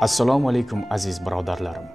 assalomu alaykum aziz birodarlarim.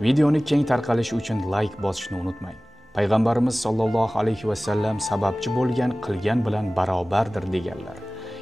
Videoni keng tarqalishi uchun layk bosishni unutmang. Payg'ambarimiz sollallohu alayhi vasallam sababchi bo'lgan qilgan bilan barobardir deganlar.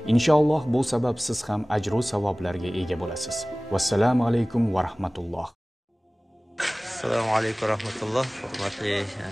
Inshaalloh bu sabab siz ham ajru savoblarga ega bo'lasiz. Vassalomu alaykum va rahmatulloh. Assalomu alaykum rahmatulloh hurmatli e,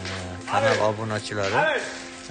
kanal obunachilari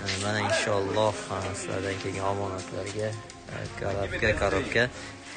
e, mana inshaalloh e, sizlardan kelgan omonatlarga eh, korobka korobka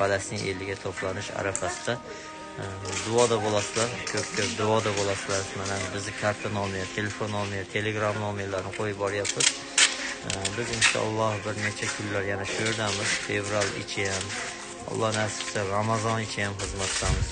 falastin eliga to'planish arafasida e, duoda bo'lasizlar ko'p ko'p duoda bo'lasizlar. Mana bizni karta nomer telefon nomer telegram nomerlarini qo'yib boryapmiz. E, biz inshaalloh bir necha kunlar yana shu yerdamiz fevral ichi ham alloh nasib etsa ramazon ichi ham xizmatdamiz.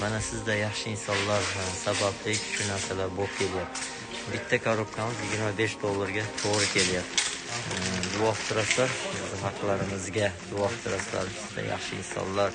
Mana sizda yaxshi insonlar eh, sababli shu narsalar bo'lib kelyapti. Bitta korobkamiz yigirma besh dollarga to'g'ri kelyapti. Eh, duo qiltirasizlar haqlarimizga duo qiltirasizlar sizlar yaxshi insonlar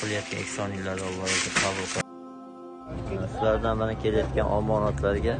qilayotgan ehsoninglarni alloh o'zi qabul qilsin. Sizlardan mana kelayotgan omonatlarga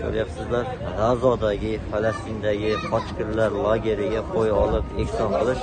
ko'ryapsizlar g'azodagi falastindagi qochqinlar lageriga qo'y olib ehson qilish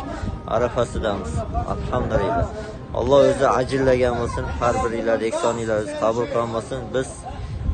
arafasidamiz. Alhamdulillah. Alloh o'zi ajillagan bo'lsin har biringlarni ehsoninglarni qabul qilmasin biz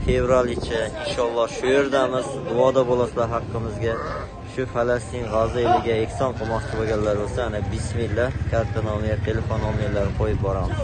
fevral ichi inshaalloh shu yerdamiz. Duoda bo'lasizlar haqqimizga. Shu falastin g'azo eliga ehson qilmoqchi bo'lganlar bo'lsa ana bismillah karta nomer telefon nomerlarini qo'yib boramiz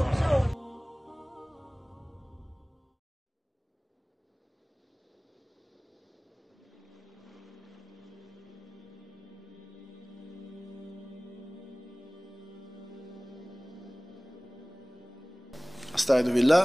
استعيذ بالله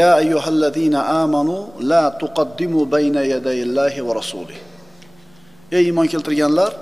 يا أيها الذين آمنوا لا تقدموا بين يدي الله ورسوله ey iymon keltirganlar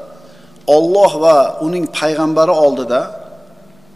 Alloh va uning payg'ambari oldida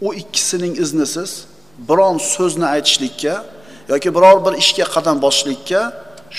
u ikkisining iznisiz biron so'zni aytishlikka yoki biror bir ishga qadam bosishlikka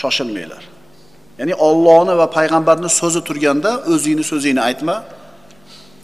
shoshilmanglar. Ya'ni Allohni va payg'ambarni so'zi turganda o'zingni so'zingni aytma.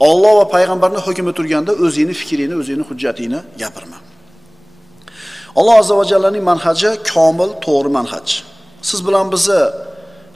Alloh va payg'ambarni hukmi turganda o'zingni fikringni o'zingni hujjatingni gapirma. Alloh azza va jallaning manhaji komil to'g'ri manhaj. Siz bilan bizni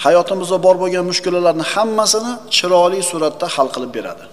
hayotimizda bor bo'lgan mushkulalarni hammasini chiroyli suratda hal qilib beradi.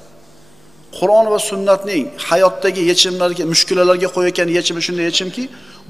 Qur'on va sunnatning hayotdagi yechimlarga mushkulalarga qo'yayotgan yechimi shunday yechimki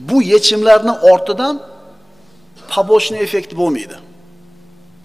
bu yechimlarni ortidan побочный effekt bo'lmaydi.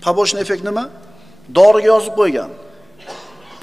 Побочный effekt nima? Doriga yozib qo'ygan.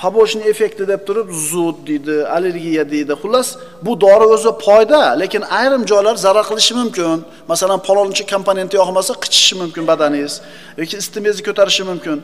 Побочный effekti deb turib zud deydi allergiya deydi. Xullas bu dori o'zi foyda lekin ayrim joylar zarar qilishi mumkin. Masalan palonchi komponenti yoqmasa qichishi mumkin badaningiz yoki istemingizni ko'tarishi mumkin.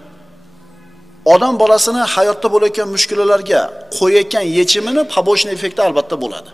Odam bolasini hayotda bo'layotgan mushkulalarga qo'yayotgan yechimini побочный effekti albatta bo'ladi.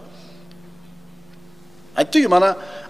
Aytdikku mana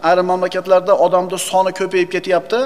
ayrim mamlakatlarda odamni soni ko'payib ketyapti.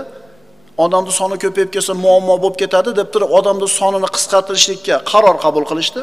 Odamni soni ko'payib ketsa muammo bo'lib ketadi deb turib odamni sonini qisqartirishlikka qaror qabul qilishdi.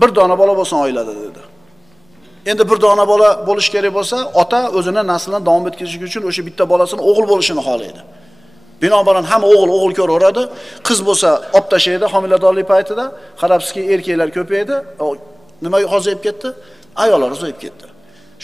Bir dona bola bo'lsin oilada dedi. Endi bir dona bola bo'lishi kerak bo'lsa ota o'zini naslini davom etkazish uchun o'sha bitta bolasini o'g'il bo'lishini xohlaydi. Binobarin hamma o'g'il o'g'il ko'raveradi. Qiz bo'lsa olib tashlaydi homiladorlik paytida. Qarabsizki erkaklar ko'paydi. Nima ozayib ketdi? Ayollar ozayib ketdi.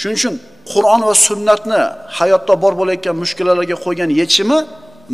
Shuning uchun qur'on va sunnatni hayotda bor bo'layotgan mushkulalarga qo'ygan yechimi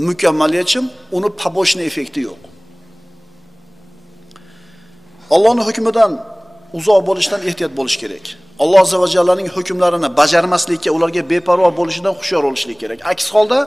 mukammal yechim uni побочный effekti yo'q. Allohni hukmidan uzoq bo'lishdan ehtiyot bo'lish kerak. Alloh azza va jallaning hukmlarini bajarmaslikka ularga beparvo bo'lishidan hushyor bo'lishlik kerak. Aks holda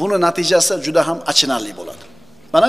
buni natijasi juda ham achinarli bo'ladi. Mana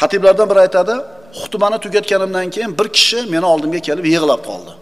xatiblardan biri aytadi xutbani tugatganimdan keyin bir kishi meni oldimga kelib yig'lab qoldi.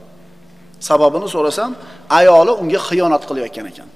Sababini so'rasam ayoli unga xiyonat qilayotgan ekan.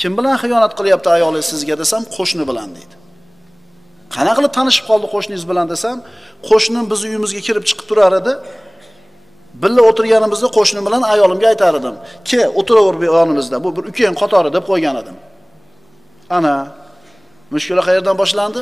Kim bilan xiyonat qilyapti ayoli sizga desam qo'shni bilan deydi. Qanaqa qilib tanishib qoldi qo'shningiz bilan desam qo'shnim bizni uyimizga kirib chiqib turar edi. Birga o'tirganimizda qo'shnim bilan ayolimga aytar edim ke o'tiraver bu yonimizda bu bir ukang qatori deb qo'ygan edim. Ana mushkula qayerdan boshlandi?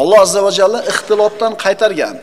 Alloh azza va jalla ixtilotdan qaytargan.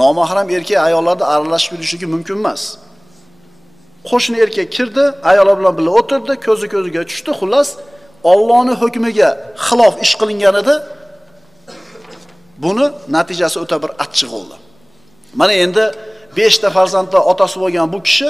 Nomahram erkak ayollarda aralashib yurishligi mumkin emas. Qo'shni erkak kirdi ayoli bilan birga o'tirdi ko'zi ko'ziga tushdi xullas Allohning hukmiga xilof ish qilingan edi. Buni natijasi o'ta bir achchiq bo'ldi. Mana endi beshta farzandlar otasi bo'lgan bu kishi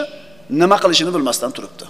nima qilishini bilmasdan turibdi.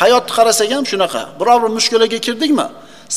Hayotni qarasak ham shunaqa. Biror bir mushkulaga kirdikmi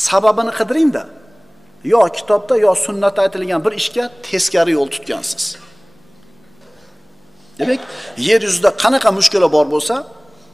sababini qidiringda. Yo kitobda yo sunnatda aytilgan bir ishga teskari yo'l tutgansiz. Demak yer yuzida qanaqa mushkula bor bo'lsa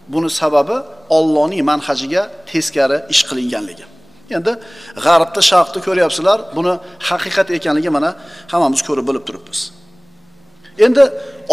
Buni sababi Allohning manhajiga teskari ish qilinganligi. Endi g'arbda, sharqda ko'ryapsizlar, buni haqiqat ekanligi mana hammamiz ko'rib bilib turibmiz. Endi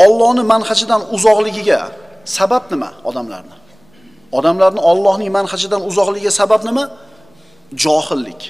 Allohning manhajidan uzoqligiga sabab nima odamlarni? Odamlarni Allohning manhajidan uzoqligiga sabab nima? Johillik.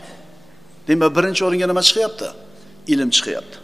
Demak, birinchi o'ringa nima chiqyapti? Ilm chiqyapti.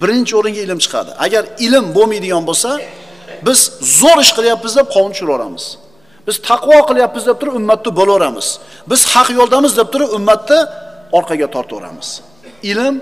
Birinchi o'ringa ilm chiqadi. Agar ilm bo'lmaydigan bo'lsa, biz zo'r ish qilyapmiz deb qovun tushiraveramiz. Biz taqvo qilyapmiz deb turib ummatni bo'laveramiz. Biz haq yo'ldamiz deb turib ummatni orqaga tortaveramiz. Ilm,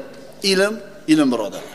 ilm, ilm birodarlar.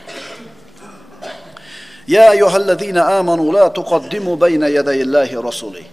Ya ayyuhallazina amanu la tuqaddimu bayna yadayillahi rasuli.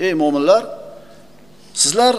Ey mu'minlar, sizlar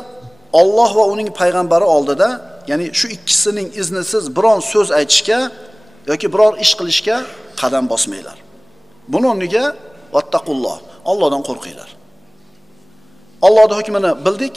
Alloh va uning payg'ambari oldida, ya'ni shu ikkisining iznisiz biron so'z aytishga yoki biror ish qilishga qadam bosmanglar. Buni o'rniga vattaqulloh, Allohdan qo'rqinglar. Allohning hukmini bildik,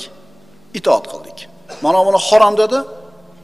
itoat qildik. Mana buni harom dedi,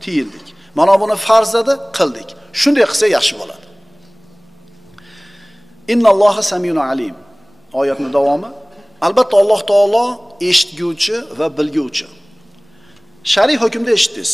tiyildik. Mana buni farz dedi, qildik. Shunday qilsa yaxshi bo'ladi. Innalloha samiyun alim. oyatni davomi. Albatta Alloh taolo eshitguvchi va bilguvchi. Shar'iy hukmda eshitdingiz.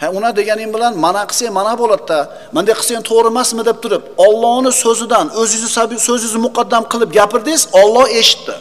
Ha, una deganing bilan mana qilsang mana bo'ladi-da, bunday qilsang to'g'ri emasmi deb turib, Allohning so'zidan o'zingizni so'zingizni muqaddam qilib gapirdingiz, Alloh eshitdi.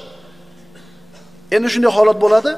Endi shunday holat bo'ladi,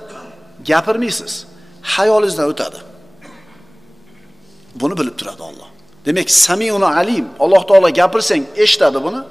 gapirmaysiz. Hayolingizdan o'tadi. Buni bilib turadi Alloh. Demak, Samiun alim. Alloh taolo gapirsang eshitadi buni.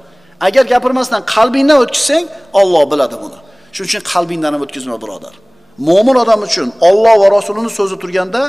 Agar gapirmasdan qalbingdan o'tkazsang, Alloh biladi buni. Shuning uchun qalbingdan ham o'tkazma, birodar. Mo'min odam uchun Alloh va Rasulining so'zi turganda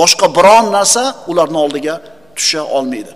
boshqa biron narsa ularning oldiga tusha olmaydi.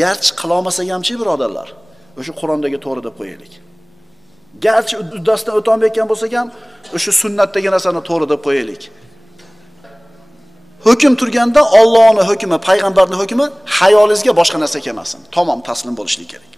Garchi qilolmasak hamchi, birodarlar. O'sha Qur'ondagi to'g'ri deb qo'yaylik. Garchi uddasidan o'tolmayotgan bo'lsak ham, o'sha sunnatdagi narsani to'g'ri deb qo'yaylik. Hukm turganda Allohning hukmi, payg'ambarning hukmi hayolingizga boshqa narsa kelmasin. Tamom taslim bo'lishlik kerak.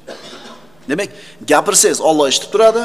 Demak, gapirsangiz Alloh eshitib turadi.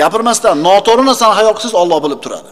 Gapirmasdan noto'g'ri narsani hayol qilsangiz Alloh bilib turadi.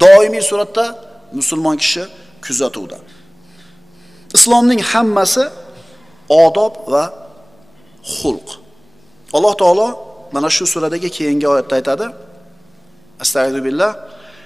Doimiy suratda musulmon kishi kuzatuvda. Islomning hammasi odob va xulq. Alloh taolo mana shu suradagi keyingi oyatda aytadi. Astagfiru billah.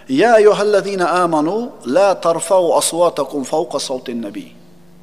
Ya ayyuhallazina amanu la tarfa'u aswatakum fawqa sawtin nabiy.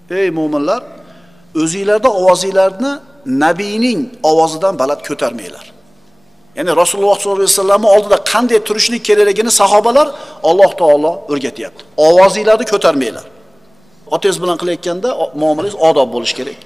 Ey mu'minlar, o'zingizlarda ovozinglarni nabiyning ovozidan baland ko'tarmanglar. Ya'ni Rasululloh sollallohu alayhi vasallamni oldida qanday turishlik kerakligini sahobalar Alloh taolo o'rgatyapti. Ovozinglarni ko'tarmanglar. Otangiz bilan qilayotganda muomalangiz odob bo'lishi kerak.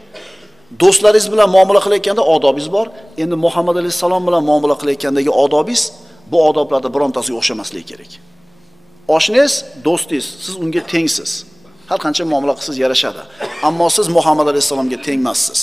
Do'stlaringiz bilan muomala qilayotganda odobingiz bor. Endi Muhammad alayhissalom bilan muomala qilayotgandagi odobingiz bu odoblarni birontasiga o'xshamasligi kerak. Oshnangiz, do'stingiz, siz unga tengsiz. Har qancha muomala qilsangiz yarashadi. Ammo siz Muhammad alayhissalomga tengmassiz.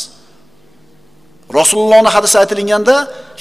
Rasulullohning hadisi aytilganda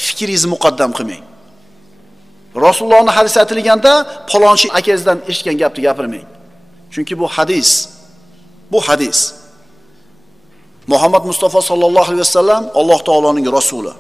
fikringizni muqaddam qilmang. Rasulullohning hadisi aytilganda palonchi akangizdan eshitgan gapni gapirmang. Chunki bu hadis. Bu hadis. Muhammad Mustafa sallallohu alayhi vasallam Alloh taoloning rasuli.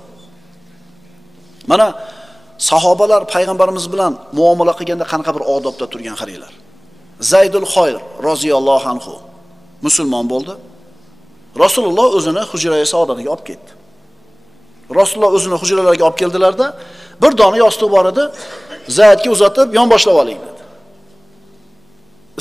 Mana sahobalar payg'ambarimiz bilan muomala qilganda qanaqa bir odobda turgan qaranglar. Zaydul Xoyr roziyallohu anhu musulmon bo'ldi. Rasululloh o'zini hujrai saodatiga olib ketdi. Rasululloh o'zini hujralarga olib keldilarda, bir dona yostiq bor edi. Zaydga uzatib, yon boshlab oling dedi.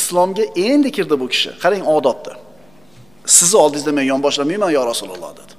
Islomga endi kirdi bu kishi. Qarang odobni. Sizni oldingizda men yon boshlamayman yo Rasululloh dedi.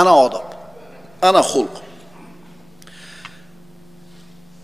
Ana odob. Ana xulq.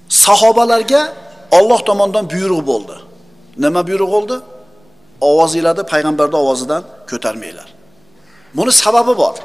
Sahobalarga Alloh tomonidan buyruq bo'ldi. Nima buyruq bo'ldi? Ovozinglarni payg'ambarning ovozidan ko'tarmanglar. Buni sababi bor.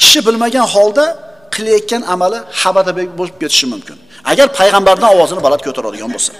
Kishi bilmagan holda qilayotgan amali xabada bo'lib ketishi mumkin. Agar payg'ambardan ovozini baland ko'taradigan bo'lsa.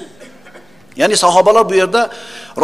Ya'ni sahobalar bu yerda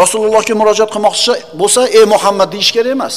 Rasulullohga murojaat qilmoqchi bo'lsa, "Ey Muhammad" deyish kerak emas.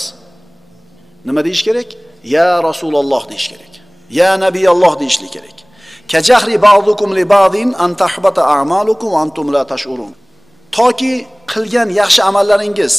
Nima deyish kerak? "Ya Rasululloh" deyish kerak. "Ya Nabiyalloh" deyishlik kerak. Kajahri ba'dukum li ba'din an tahbata a'malukum wa antum la tash'urun. Toki qilgan yaxshi amallaringiz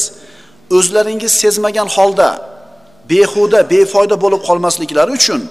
o'zlaringiz sezmagan holda behuda, befoyda bo'lib qolmasliklari uchun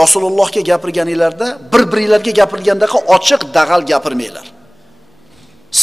Rasulullohga gapirganinglarda bir-biringlarga gapirgandaqa ochiq dag'al gapirmanglar.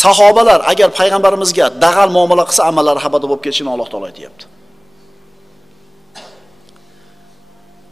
Sahobalar agar payg'ambarimizga dag'al muomala qilsa amallari habada bo'lib ketishini Alloh taolo aytyapti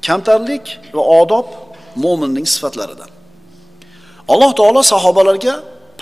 Kamtarlik va odob mo'minning sifatlaridan. alloh taolo sahobalarga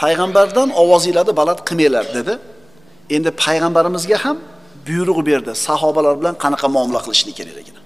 payg'ambardan ovozinglarni baland qilmanglar dedi endi payg'ambarimizga ham buyruq berdi. Sahobalar bilan qanaqa muomala qilishlik kerakligini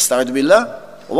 astag'idbillah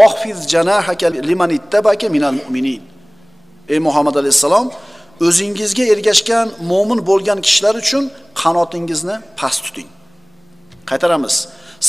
vahfiz janahaka liman ittabaka minal mu'minin. Ey muhammad alayhissalom o'zingizga ergashgan mo'min bo'lgan kishilar uchun qanotingizni past tuting. Qaytaramiz.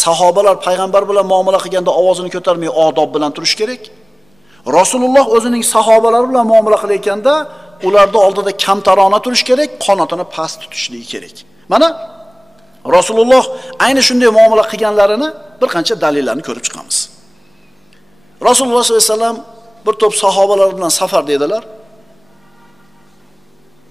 Sahobalar payg'ambar bilan muomala qilganda ovozini ko'tarmay odob bilan turish kerak. Rasululloh o'zining sahobalari bilan muomala qilayotganda ularni oldida kamtarona turish kerak qanotini past tutishligi kerak. Mana rasululloh ayni shunday muomala qilganlarini bir qancha dalillarni ko'rib chiqamiz. Rasululloh sollallohu alayhi vasallam bir to'p sahobalar bilan safarda edilar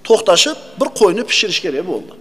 to'xtashib bir qo'yni pishirish kerak bo'ldi.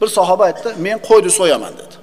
Bir sahoba aytdi men qo'yni so'yaman dedi.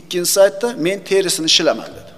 Ikkinchisi aytdi men terisini shilaman dedi.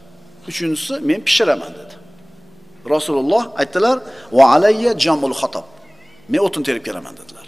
Uchinchisi men pishiraman dedi. Rasululloh aytdilar va alayya jamul xatob men o'tin terib kelaman dedilar.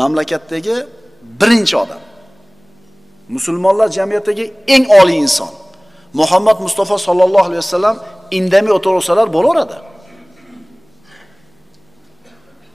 Mamlakatdagi birinchi odam. Musulmonlar jamiyatidagi eng oliy inson. Muhammad mustafa sollallohu alayhi vasallam indamay o'tiraversalar bo'laveradi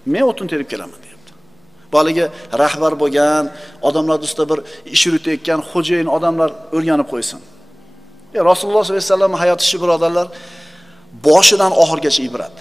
men o'tin terib kelaman deyapti. Boyagi rahbar bo'lgan odamlar ustida bir ish yuritayotgan xo'jayin odamlar o'rganib qo'ysin. Rasululloh sollallohu alayhi vasallam hayot ishi birodarlar boshidan oxirigacha ibrat.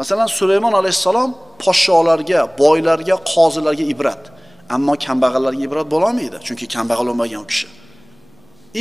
Masalan sulaymon alayhissalom podsholarga boylarga qozilarga ibrat. Ammo kambag'allarga ibrat bo'lolmaydi chunki kambag'al bo'lmagan u kishi.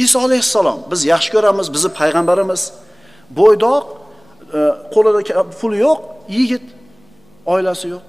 Iso alayhissalom biz yaxshi ko'ramiz bizni payg'ambarimiz bo'ydoq e, qo'lida puli yo'q yigit oilasi yo'q.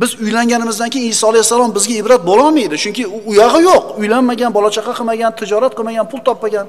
Biz uylanganimizdan keyin iso alayhissalom bizga ibrat bo'lolmaydi chunki u yog'i yo'q uylanmagan bola chaqa qilmagan tijorat qilmagan pul topmagan.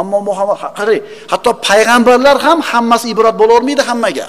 Ammo muhammad qarang hatto payg'ambarlar ham hammasi ibrat bo'lavermaydi hammaga.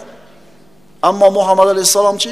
Ammo muhammad alayhissalomchi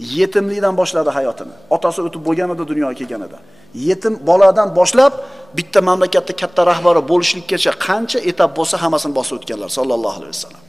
yetimlikdan boshladi hayotini. Otasi o'tib bo'lganida dunyoga kelganida. Yetim boladan boshlab bitta mamlakatda katta rahbari bo'lishlikkacha qancha etap bo'lsa hammasini bosib o'tganlar sallallohu alayhi vasallam.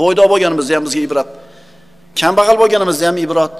Bo'ydoq bo'lganimizda ham bizga ibrat. Kambag'al bo'lganimizda ham ibrat.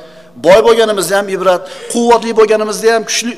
Boy bo'lganimizda ham ibrat. Quvvatli bo'lganimizda ham kuchli.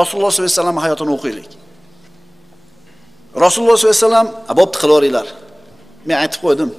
Rasululloh sollallohu alayhi vasallam hayotini o'qiylik. Rasululloh sollallohu alayhi vasallam bo'pti qilaveringlar. Men aytib qo'ydim.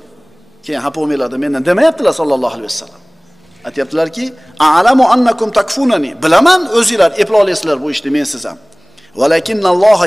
Keyin xafa bo'lmanglar mendan demayaptilar sallallohu alayhi vasallam. Aytyaptilarki alamu annakum takfunani. Bilaman o'zinglar eplay olasizlar bu ishni men siz ham.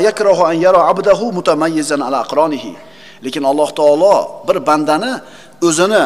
Yakrahu an yara abdahu mutamayyizan ala aqronihi lekin alloh taolo bir bandani o'zini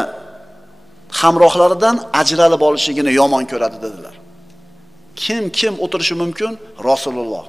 hamrohlaridan ajralib olishligini yomon ko'radi dedilar. Kim kim o'tirishi mumkin? Rasululloh.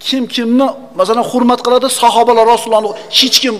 Kim kimni masalan hurmat qiladi sahobalar rasulullohni hech kim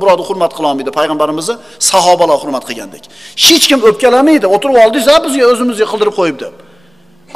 birovni hurmat qila olmaydi. Payg'ambarimizni sahobalar hurmat qilgandek. Hech kim o'pkalamaydi o'tirib oldingiz bizga o'zimizga qildirib qo'yib deb.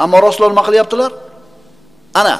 Ammo rasululloh nima qilyaptilar? Ana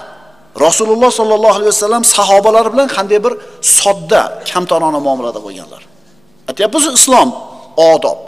rasululloh sollallohu alayhi vasallam sahobalar bilan qanday bir sodda kamtarona muomalada bo'lganlar. Aytyapmiz islom odob.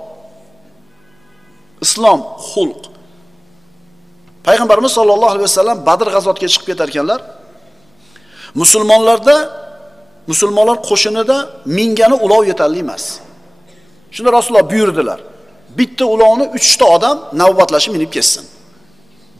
Islom xulq. Payg'ambarimiz sollallohu alayhi vasallam badr g'azotiga chiqib ketar ekanlar musulmonlarda musulmonlar qo'shinida mingani ulov yetarli emas. Shunda rasululloh buyurdilar bitta ulovni uchta odam navbatlashib minib ketsin.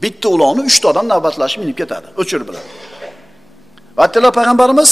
Bitta ulovni uchta odam navbatlashib minib ketadi o'chir bilan. Va aytdilar payg'ambarimiz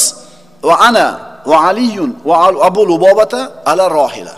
va ana va aliyun va abu lubobata ala rohila.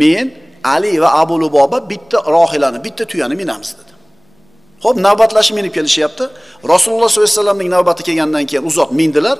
Men ali va abu luboba bitta rohilani bitta tuyani minamiz dedi. Xo'p, navbatlashib minib kelishyapti. Rasululloh sollallohu alayhi vasallamning navbati kelgandan keyin uzoq mindilar.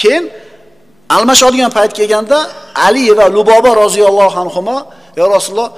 Keyin almashadigan payt kelganda Ali va Luboba roziyallohu anhuma "Ya Rasululloh,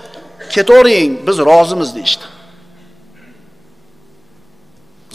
ketavering, biz rozimiz" deyishdi.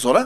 Zo'ra?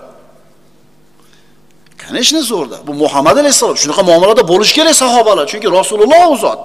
Конечно, zo'rda. Bu Muhammad alayhissalom shunaqa muomalada bo'lish kerak sahobalar, chunki Rasululloh u zot.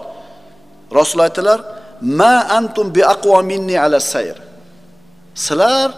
Rasul aytdilar: "Ma antum bi aqwa minni ala sayr." Sizlar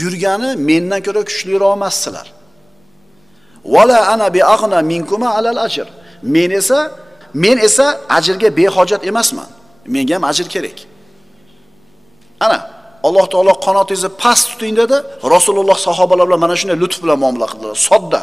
yurgani mendan ko'ra kuchliroq emassizlar vala ana bi aghna minkuma alal ajr. Men esa men esa ajrga behojat emasman. Menga ham ajr kerak. Ana alloh taolo qanotingizni past tuting dedi. Rasululloh sahobalar bilan mana shunday lutf bilan muomala qildilar. Sodda.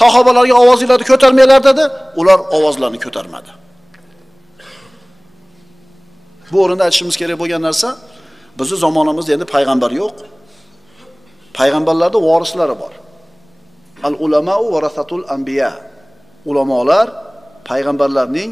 Sahobalarga ovozinglarni ko'tarmanglar dedi. Ular ovozlarini ko'tarmadi. Bu o'rinda aytishimiz kerak bo'lgan narsa bizni zamonimizda endi payg'ambar yo'q payg'ambarlarni vorislari bor al ulamau varasatul anbiya ulamolar payg'ambarlarning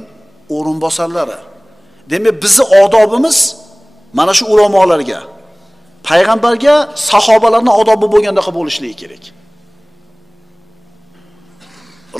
o'rinbosarlari. Demak, bizni odobimiz mana shu ulamolarga, payg'ambarga, sahobalarning odobi bo'lgandaqa bo'lishligi kerak.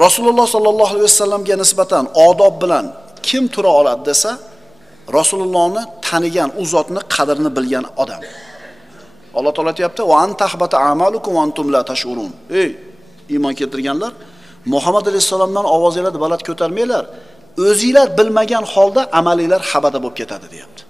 Rasululloh sollallohu alayhi vasallamga nisbatan odob bilan kim tura oladi desa, Rasulullohni tanigan, u zotni qadrini bilgan odam. Alloh taolo aytyapti "Va antahbata a'malukum antum la tashurun." Ey, iymon keltirganlar, Muhammad alayhissalomdan ovozinglarni baland ko'tarmanglar. O'zinglar bilmagan holda amalinglar habada bo'lib ketadi, deyapti.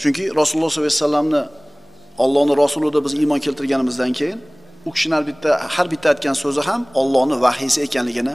Chunki Rasululloh sollallohu alayhi vasallamni Allohning rasuli deb biz iymon keltirganimizdan keyin u kishini albatta har bitta aytgan so'zi ham Allohning vahiysi ekanligini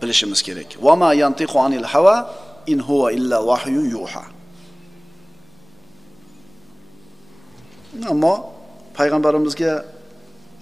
bilishimiz kerak. Va ma yantiqu anil hawa in huwa illa wahyun yuha. Ammo payg'ambarimizga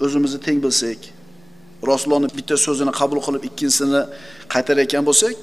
o'zimizni teng bilsak, rasulullohni bitta so'zini qabul qilib ikkinchisini qaytarayotgan bo'lsak,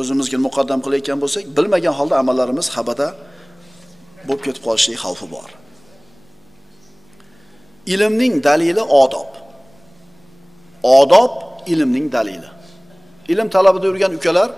o'zimizga muqaddam qilayotgan bo'lsak, bilmagan holda amallarimiz habada bo'lib ketib qolishlik xavfi bor. Ilmning dalili odob. Odob ilmning dalili. Ilm talabida yurgan ukalar,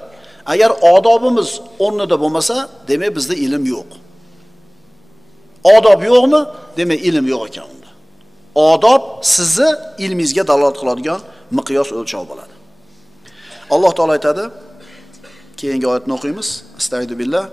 agar odobimiz o'rnida bo'lmasa, demak bizda ilm yo'q. Odob yo'qmi? Demak ilm yo'q ekan unda. Odob sizni ilmingizga dalolat qiladigan miqyos o'lchov bo'ladi. Alloh taolo aytadi, keyingi oyatni o'qiymiz. Astagfiru billah.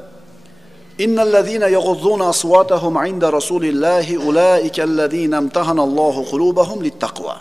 إن الذين يغضون أصواتهم عند رسول الله أولئك الذين امتحن الله قلوبهم للتقوى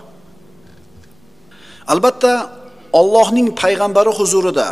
albatta Allohning payg'ambari huzurida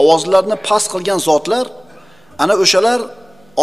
ovozlarni past qilgan zotlar ana o'shalar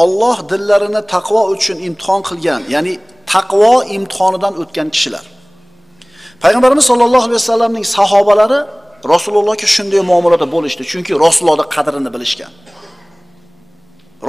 Alloh dillarini taqvo uchun imtihon qilgan, ya'ni taqvo imtihonidan o'tgan kishilar. Payg'ambarimiz sollallohu alayhi vasallamning sahobalari Rasulullohga shunday muomalada bo'lishdi, chunki Rasulullohning qadrini bilishgan.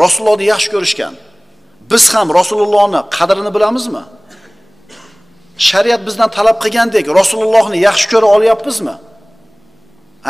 Rasulullohni yaxshi ko'rishgan. Biz ham Rasulullohni qadrini bilamizmi? Shariat bizdan talab qilgandek Rasulullohni yaxshi ko'ra olyapmizmi?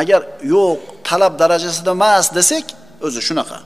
Agar yo'q, talab darajasida emas desak, o'zi shunaqa.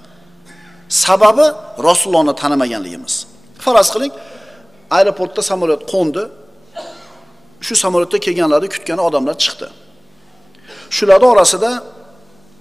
Sababi Rasulullohni tanimaganligimiz. Faraz qiling, aeroportda samolyot qo'ndi. Shu samolyotda kelganlarni kutgan odamlar chiqdi. Shularning orasida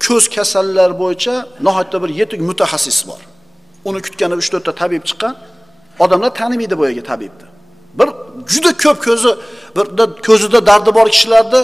ko'z kasallar bo'yicha nihoyatda bir yetuk mutaxassis bor. Uni kutgani 3-4 ta tabib chiqqan. Odamlar tanimaydi boyagi tabibni. Bir juda ko'p ko'zi bir ko'zida dardi bor kishilarni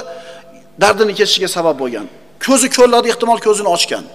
dardini kesishiga sabab bo'lgan. Ko'zi ko'rladi ehtimol ko'zini ochgan.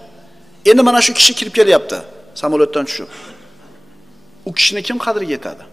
Endi mana shu kishi kirib kelyapti samolyotdan tushib. U kishini kim qadriga yetadi?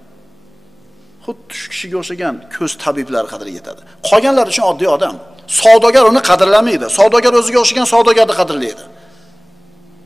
Xuddi shu kishiga o'xshagan ko'z tabiblari qadriga yetadi. Qolganlar uchun oddiy odam. savdogar uni qadrlamaydi. Savdogar o'ziga o'xshagan savdogarni qadrlaydi.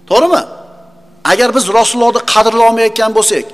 To'g'rimi? Agar biz Rasulullohni qadrlay olmayotgan bo'lsak,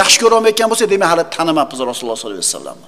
yaxshi ko'ra olmayotgan bo'lsak, demak hali tanimabmiz Rasululloh sollallohu alayhi vasallamni.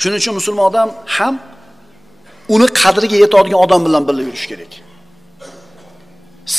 Shuning uchun musulmon odam ham uni qadriga yetadigan odam bilan birga yurish kerak.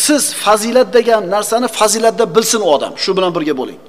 Siz fazilat degan narsani fazilatda bilsin u odam, shu bilan birga bo'ling.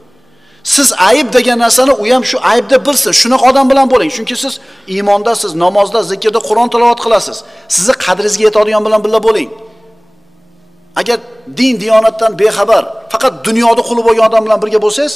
Siz ayb degan narsani u ham shu aybda bilsin. Shunaqa odam bilan bo'ling. Chunki siz iymondasiz, namozda, zikrda, Qur'on tilovat qilasiz. Sizni qadringizga yetadigan bilan birga bo'ling. Agar din, diyonatdan bexabar, faqat dunyoda quli bo'lgan odam bilan birga bo'lsangiz,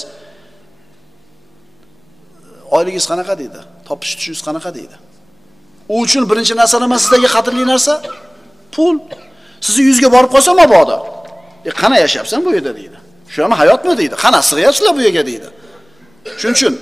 oyligingiz qanaqa deydi? Topish tushingiz qanaqa deydi? U uchun birinchi narsa nima sizdagi qadrli narsa? Pul. Sizni yuzga borib qolsa mabodo. E qana yashayapsan bu yerda deydi. Shu ham hayotmi deydi. Qana sig'yapsizlar bu yerga deydi. Shuning uchun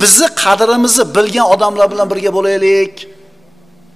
bizni qadrimizni bilgan odamlar bilan birga bo'laylik.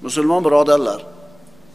Musulmon birodarlar.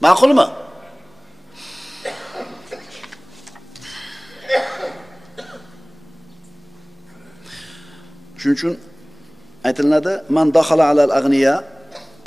Ma'qulmi? Shuning uchun aytiladi: "Man dahala alal aghniya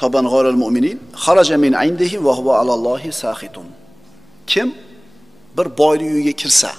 toban g'oral mu'minin, kharaja min indihi va huwa alallohi sahitun." Kim bir boyni uyiga kirsa,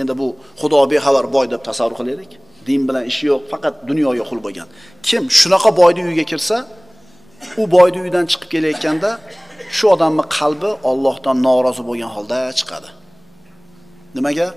Endi bu xudo bexabar boy deb tasavvur qilaylik. Din bilan ishi yo'q, faqat dunyoga qul bo'lgan. Kim shunaqa boyni uyiga kirsa, u boyni uyidan chiqib kelayotganda shu odamning qalbi Allohdan norozi bo'lgan holda chiqadi. Nimaga?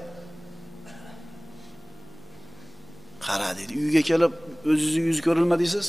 Qara deydi, uyga kelib o'zingizni yuz ko'rilmadingiz.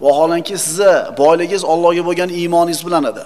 Vaholanki sizni boyligingiz Allohga bo'lgan iymoningiz bilan edi.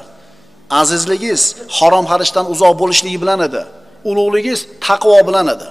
Azizligingiz harom xarishdan uzoq bo'lishligi bilan edi. ulug'ligingiz taqvo bilan edi.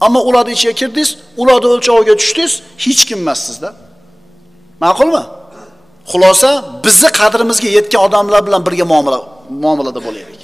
Ammo ularni ichiga kirdingiz, ularni o'lchoviga tushdingiz, hech kim emassizda. Ma'qulmi? Xulosa bizni qadrimizga yetgan odamlar bilan birga muomala muomalada bo'laylik.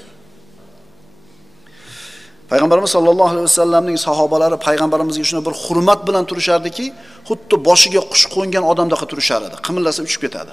Payg'ambarimiz sollallohu alayhi vasallamning sahobalari payg'ambarimizga shunday bir hurmat bilan turishardiki, xuddi boshiga qush qo'ngan odamdek turishar edi. Qimillasa uchib ketadi.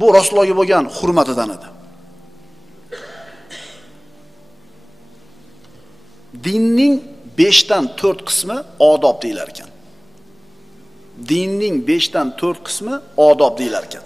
Bu Rasulullohga bo'lgan hurmatidan edi. Dinning 5 dan 4 qismi odob deyilar ekan. Dinning 5 dan 4 qismi odob deyilar ekan.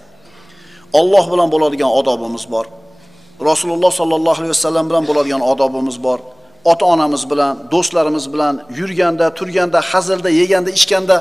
Alloh bilan bo'ladigan odobimiz bor. Rasululloh sollallohu alayhi vasallam bilan bo'ladigan odobimiz bor. Ota onamiz bilan do'stlarimiz bilan yurganda turganda hazilda yeganda ichganda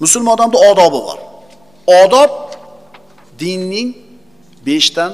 musulmon odamda odobi bor. Odob dinning beshdan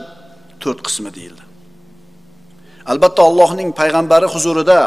to'rt qismi deyildi. Albatta allohning payg'ambari huzurida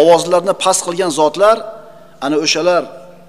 ovozlarni past qilgan zotlar ana o'shalar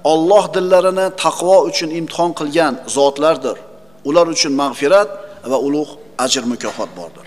Alloh dillarini taqvo uchun imtihon qilgan zotlardir. Ular uchun mag'firat va ulug' ajr mukofot bordir.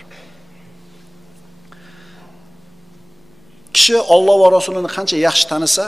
Kishi Alloh va Rasulini qancha yaxshi tanisa,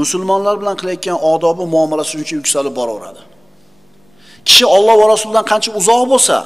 musulmonlar bilan qilayotgan odobi muomalasi shuncha yuksalib boraveradi. Kishi Alloh va Rasulidan qancha uzoq bo'lsa,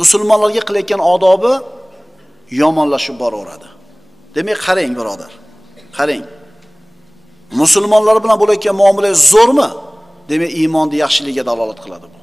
musulmonlarga qilayotgan odobi yomonlashib boraveradi. Demak, qarang birodar. Qarang. Musulmonlar bilan bo'layotgan muomalangiz zo'rmi? Demak, iymonni yaxshiligiga dalolat qiladi bu.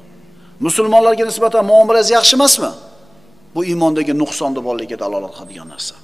Musulmonlarga nisbatan muomalangiz yaxshi emasmi? Bu iymondagi nuqsonni borligiga dalolat qiladigan narsa.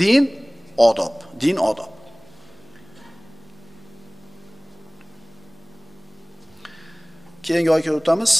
Din odob din odob. Keyingi oyga o'tamiz.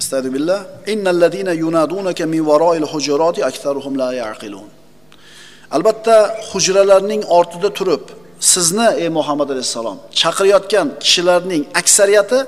Astag'firullah. Innal ladina yunadunaka min varoil hujurati aktharuhum la yaqilun. Albatta hujralarning ortida turib sizni ey muhammad alayhissalom chaqirayotgan kishilarning aksariyati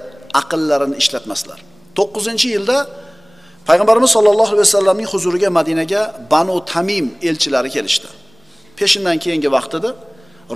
aqllarini ishlatmaslar. To'qqizinchi yilda payg'ambarimiz sollallohu alayhi vasallamning huzuriga madinaga banu tamim elchilari kelishdi. Peshindan keyingi vaqtida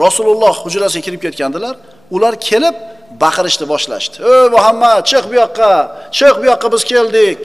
rasululloh hujrasiga kirib ketgandilar. Ular kelib baqirishni boshlashdi. Ey muhammad chiq bu yoqqa chiq bu yoqqa biz keldik.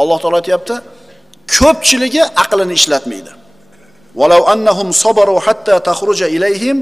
Alloh taolo aytyapti ko'pchiligi aqlini ishlatmaydi. Walau annahum sabaru hatta takhruja ilayhim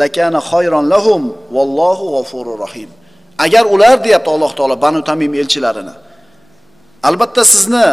lakana khayran lahum vallohu g'afurur rahim. Agar ular deyapti alloh taolo banu tamim elchilarini albatta sizni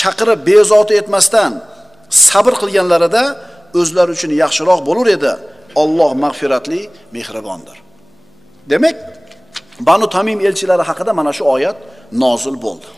chaqirib bezovta etmasdan sabr qilganlarida o'zlari uchun yaxshiroq bo'lar edi. Alloh mag'firatli mehribondir. Demak banu tamim elchilari haqida mana shu oyat nozil bo'ldi.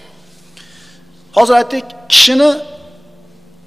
Hozir aytdik kishini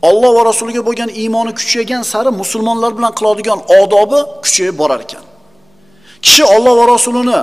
Alloh va rasuliga bo'lgan iymoni kuchaygan sari musulmonlar bilan qiladigan odobi kuchayib borar ekan. Kishi Alloh va rasulini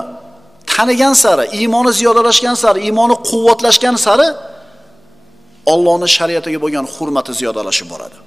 tanigan sari iymoni ziyodalashgan sari iymoni quvvatlashgan sari Allohning shariatiga bo'lgan hurmati ziyodalashib boradi.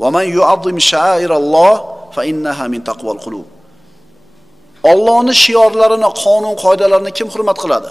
Va man yu'azzim sha'airalloh fa innaha min taqval qulub. Allohning shiorlarini qonun qoidalarini kim hurmat qiladi?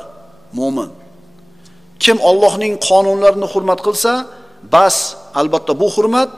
Mo'min kim Allohning qonunlarini hurmat qilsa bas albatta bu hurmat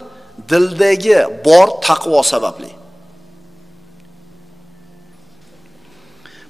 dildagi bor taqvo sababli.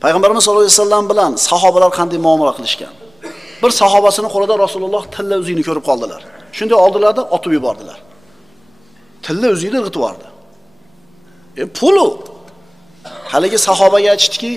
Payg'ambarimiz sollallohu alayhi vasallam bilan sahobalar qanday muomala qilishgan? Bir sahobasini qo'lida rasululloh tilla uzukni ko'rib qoldilar. Shunday oldilarda otib yubordilar. Tilla uzukni irg'itib yubordi. E pulu! Haligi sahobaga aytishdiki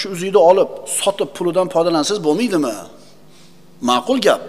shu uzukni olib sotib pulidan foydalansangiz bo'lmaydimi? Ma'qul gap.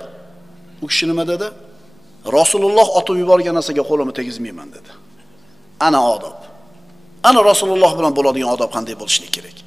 U kishi nima dedi? Rasululloh otib yuborgan narsaga qo'limni tegizmayman dedi. Ana odob. Ana rasululloh bilan bo'ladigan odob qanday bo'lishligi kerak?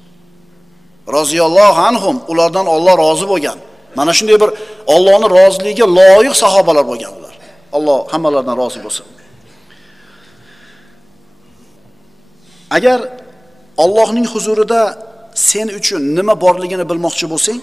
Roziyallohu anhum ulardan Alloh rozi bo'lgan. Mana shunday bir Allohning roziligiga loyiq sahobalar bo'lgan ular. Alloh hammalaridan rozi bo'lsin. Agar Allohning huzurida sen uchun nima borligini bilmoqchi bo'lsang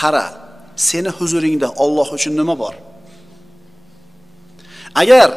qara seni huzuringda Alloh uchun nima bor? Agar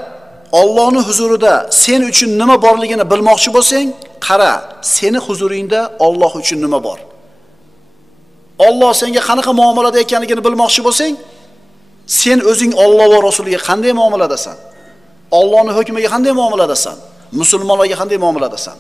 Allohning huzurida sen uchun nima borligini bilmoqchi bo'lsang qara seni huzuringda Alloh uchun nima bor? Alloh senga qanaqa muomalada ekanligini bilmoqchi bo'lsang sen o'zing Alloh va rasuliga qanday muomaladasan? Allohning hukmiga qanday muomaladasan? Musulmonlarga qanday muomaladasan?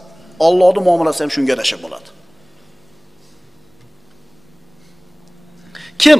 Allohning muomalasi ham shunga yarasha bo'ladi. Kim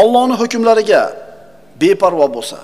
Allohning hukmlariga beparvo bo'lsa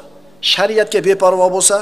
shariatga beparvo bo'lsa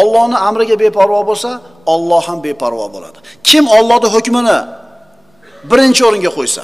Allohning amriga beparvo bo'lsa, Alloh ham beparvo bo'ladi. Kim Allohning hukmini birinchi o'ringa qo'ysa,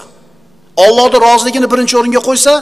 Allohning roziligini birinchi o'ringa qo'ysa,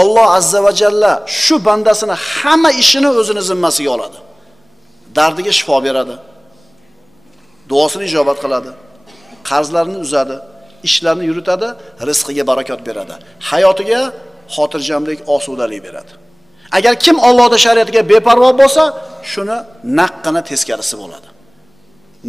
Alloh azza va jalla shu bandasini hamma ishini o'zini zimmasiga oladi. Dardiga shifo beradi. Duosini ijobat qiladi. Qarzlarini uzadi, ishlarini yuritadi, rizqiga barakot beradi. Hayotiga xotirjamlik, osudalik beradi. Agar kim Allohning shariatiga beparvo bo'lsa, shuni naqqina teskarisi bo'ladi.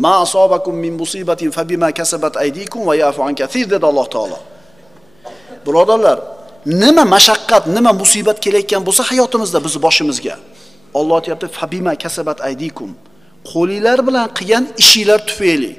Ma asobakum min musibatin fabima kasabat aydikum va yafu an kathir dedi Alloh taolo. Birodarlar, nima mashaqqat, nima musibat kelayotgan bo'lsa hayotimizda bizni boshimizga, Alloh aytyapti fabima kasabat aydikum. Qo'linglar bilan qilgan ishinglar tufayli.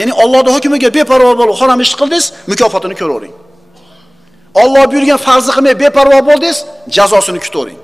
Ya'ni Allohning hukmiga beparvo bo'lib harom ish qildingiz, mukofotini ko'ravering. Alloh buyurgan farzni qilmay beparvo bo'ldingiz, jazosini kutavering.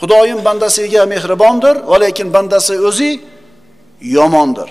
Xudoyim bandasiga mehribondir, va lekin bandasi o'zi yomondir.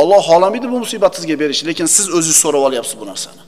Alloh xolamaydi bu musibat sizga berish, lekin siz o'zingiz so'rab olyapsiz bu narsani.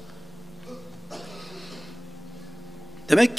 Demak,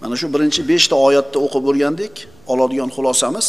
mana shu birinchi 5 ta oyatda o'qib o'rgandik. Oladigan xulosamiz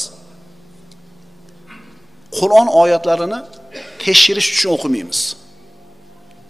Qur'on oyatlarini tekshirish uchun o'qimaymiz.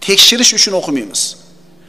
Tekshirish uchun o'qimaymiz.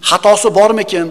Xatosi bormikin,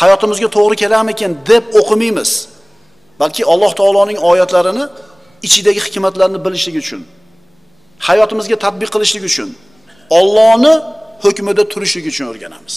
hayotimizga to'g'ri kelarmikin deb o'qimaymiz. Balki Alloh taoloning oyatlarini ichidagi hikmatlarni bilishlik uchun, hayotimizga tatbiq qilishlik uchun, Allohni hukmida turishlik uchun o'rganamiz.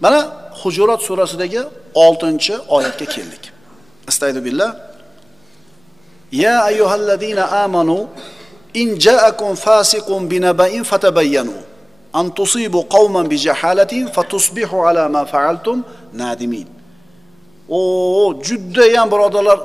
Mana Hujurat surasidagi 6-oyatga keldik. Astaydu billah. Ya ayyuhallazina amanu in ja'akum fasiqun binaba'in fatabayyanu an tusibu qauman bijahalatin fatusbihu ala ma fa'altum nadimin. O juda ham birodarlar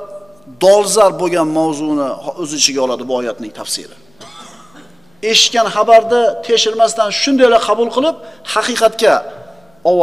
dolzarb bo'lgan mavzuni o'z ichiga oladi bu oyatning tafsiri. Eshitgan xabarni tekshirmasdan shundaylar qabul qilib, haqiqatga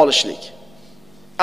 olishlik.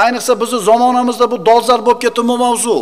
Ayniqsa bizni zamonamizda bu dolzarb bo'lib ketdi bu mavzu.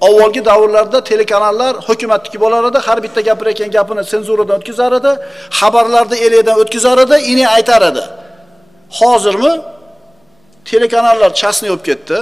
Avvalgi davrlarda telekanallar hukumatniki bo'lar edi, har bitta gapirayotgan gapini senzuradan o'tkazar edi, xabarlarni elakdan o'tkazar edi, ini aytar edi. Hozirmi telekanallar chasni bo'lib ketdi.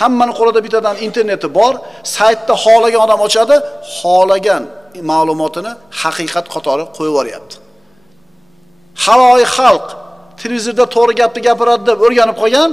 Hammani qo'lida bittadan interneti bor, saytda xolagan odam ochadi, xolagan ma'lumotini haqiqat qatori qo'yib yuboryapti. Haloyi xalq televizorda to'g'ri gapni gapiradi deb o'rganib qolgan,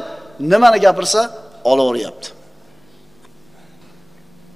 nimani gapirsa olaveryapti.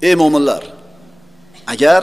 Ey mu'minlar, agar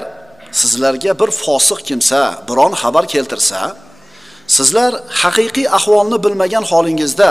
sizlarga bir fosiq kimsa biron xabar keltirsa, sizlar haqiqiy ahvolni bilmagan holingizda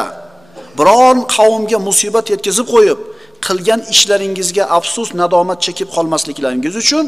biron qavmga musibat yetkazib qo'yib, qilgan ishlaringizga afsus, nadomat chekib qolmasliklaringiz uchun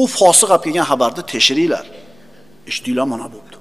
u fosiq olib kelgan xabarni tekshiringlar. Eshitdinglar mana bo'ldi.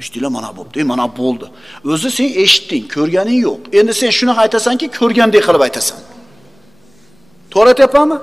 Eshitdinglar mana bo'ldi, e mana bo'ldi. O'zi sen eshitding, ko'rganing yo'q. Endi sen shuni aytasanki, ko'rgandek qilib aytasan. To'g'ri aytyapmanmi?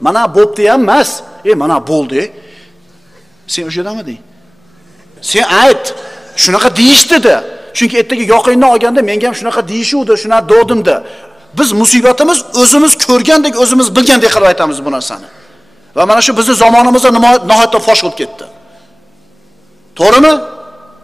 Mana bo'pti ham emas. E mana bo'ldi. Sen o'shadamiding? Sen ayt. Shunaqa deyishdida. Chunki ertaga yoqingdan olganda menga ham shunaqa deyishuvdi, shuna dodimda. Biz musibatimiz o'zimiz ko'rgandek, o'zimiz bilgandek qilib aytamiz bu narsani. Va mana shu bizning zamonimizda nihoyatda fosh bo'lib ketdi. To'g'rimi?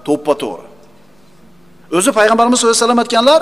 To'ppa to'g'ri. O'zi payg'ambarimiz sallallohu alayhi vasallam aytganlar,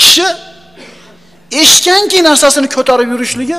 kishi eshitganki narsasini ko'tarib yurishligi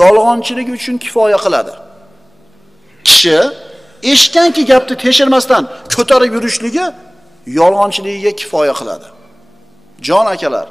yolg'onchilik uchun kifoya qiladi. Kishi eshitganki gapni tekshirmasdan ko'tarib yurishligi yolg'onchiligiga kifoya qiladi. Jon akalar,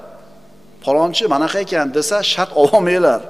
palonchi manaqa ekan desa shart olmanglar.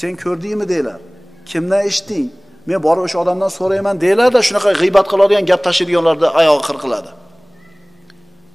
Sen ko'rdingmi deylar. Kimdan eshitding? Men borib o'sha odamdan so'rayman deylarda shunaqa g'iybat qiladigan gap tashlaydiganlarda oyog'i qirqiladi.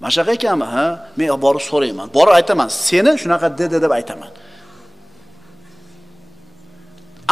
Mashaqa ekanmi? Ha, men borib so'rayman. Borib aytaman, seni shunaqa dedi deb aytaman.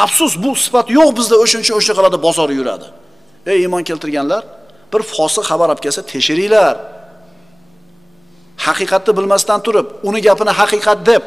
Afsus, bu sifat yo'q bizda o'shuncha o'sha qiladi, bozor yuradi. Ey iymon keltirganlar, bir fosiq xabar olib kelsa, tekshiringlar. Haqiqatni bilmasdan turib, uni gapini haqiqat deb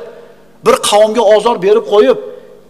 bir qavmga ozor berib qo'yib,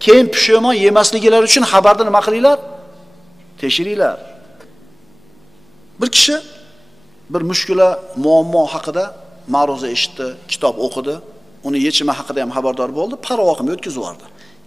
keyin pushaymon yemasliklari uchun xabarni nima qilinglar? Tekshiringlar. Bir kishi bir mushkula muammo haqida ma'ruza eshitdi, kitob o'qidi, uni yechimi haqida ham xabardor bo'ldi, parvo qilmay o'tkazib yubordi.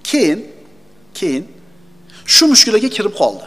Keyin keyin shu mushkulaga kirib qoldi.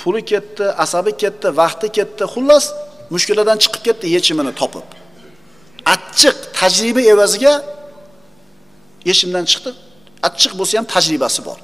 Puli ketdi, asabi ketdi, vaqti ketdi, xullas mushkuladan chiqib ketdi yechimini topib. Achchiq tajriba evaziga yechimdan chiqdi. Achchiq bo'lsa ham tajribasi bor.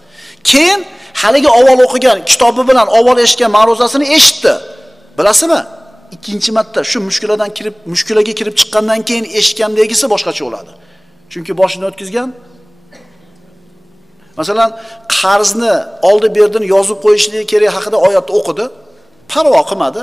Keyin haligi avval o'qigan kitobi bilan avval eshitgan ma'ruzasini eshitdi. Bilasizmi? Ikkinchi marta shu mushkuladan kirib, mushkulaga kirib chiqqandan keyin eshitgandagisi boshqacha bo'ladi. Chunki boshini o'tkazgan Masalan, qarzni oldi berdini yozib qo'yishligi kerak haqida oyatni o'qidi, parvo qilmadi.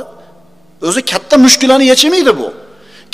O'zi katta mushkulani yechmaydi bu.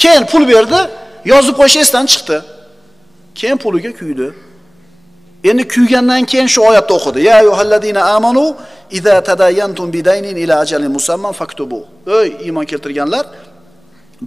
Keyin pul berdi, yozib qo'yish esdan chiqdi. Keyin puliga kuydi. Endi kuygandan keyin shu oyatni o'qidi. Ya ayyuhallazina amanu idza tadayantum bidaynin ila ajalin musamman faktubu. Ey iymon keltirganlar,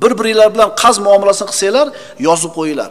bir-biringlar bilan qarz muomalasini qilsanglar, yozib qo'yinglar.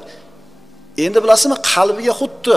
Endi bilasizmi, qalbiga xuddi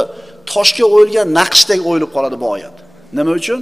toshga o'yilgan naqshdek o'yilib qoladi bu oyat. Nima uchun?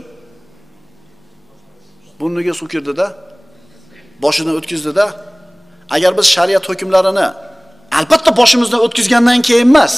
Burniga suv kirdida, boshidan o'tkizdida, agar biz shariat hukmlarini albatta boshimizdan o'tkazgandan keyin emas,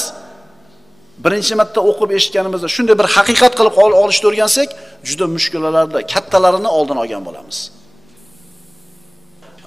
birinchi marta o'qib eshitganimizda shunday bir haqiqat qilib olishni o'rgansak, juda mushkulalarni kattalarini oldin olgan bo'lamiz.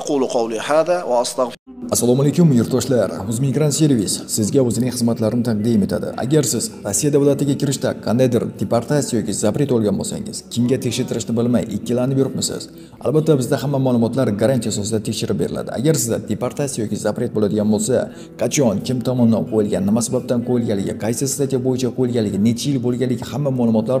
aqulu qawli hada va astagfir assalomu alaykum yurtdoshlar. Uzmigrant servis sizga o'zining xizmatlarini taqdim etadi agar siz rossiya davlatiga kirishda qandaydir deportatsiya yoki zapret olgan bo'lsangiz kimga tekshirtirishni bilmay ikkilanib yuribmisiz? Albatta bizda hamma ma'lumotlar garantiya asosida tekshirib beriladi. Agar sizda deportatsiya yoki zapret bo'ladigan bo'lsa qachon kim tomonidan qo'yilgan nima sababdan qo'yilganligi qaysi statya bo'yicha qo'yilganligi necha yil bo'lganligi hamma ma'lumotlar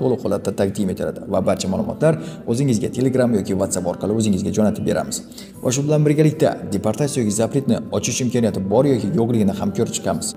to'liq holatda taqdim etiladi va barcha ma'lumotlar o'zingizga telegram yoki whatsapp orqali o'zingizga jo'natib beramiz. Va shu bilan birgalikda deportatsiya yoki zapretni ochish imkoniyati bor yoki yo'qligini ham ko'rib chiqamiz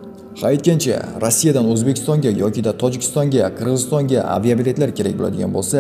ha aytgancha rossiyadan o'zbekistonga yokida tojikistonga qirg'izistonga aviabiletlar kerak bo'ladigan bo'lsa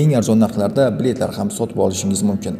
eng arzon narxlarda biletlar ham sotib olishingiz mumkin.